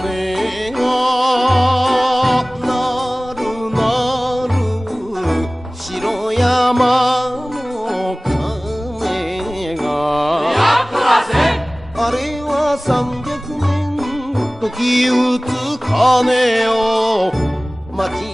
鐘が鳴る鳴る白山の鐘が。あれは300年時打つ鐘を。町の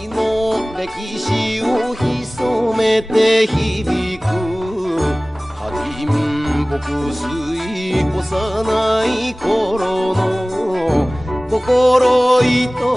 歴史を潜めて響く。はぎん牧水幼い頃の心愛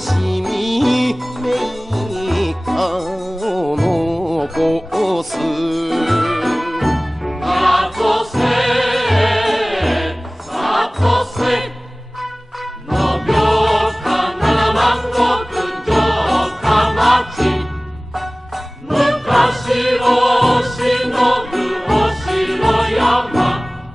しみ。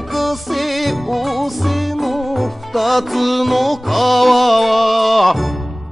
せ五ヶ瀬大瀬の二つの川は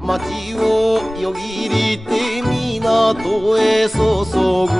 町をよぎりて港へ注ぐ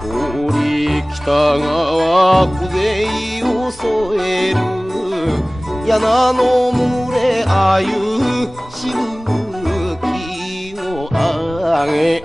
氷北川風を添える柳の群れあゆしぶきをあげ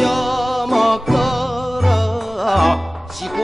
山から四方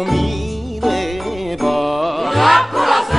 を見ればやこらせ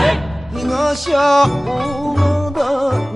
東大灘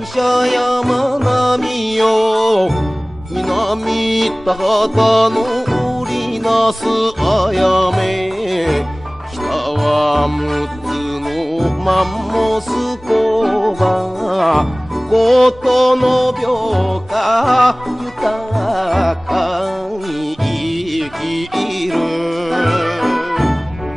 西山並みよ南田畑の織りなすあやめ北は六つのマンモス工事の病か豊か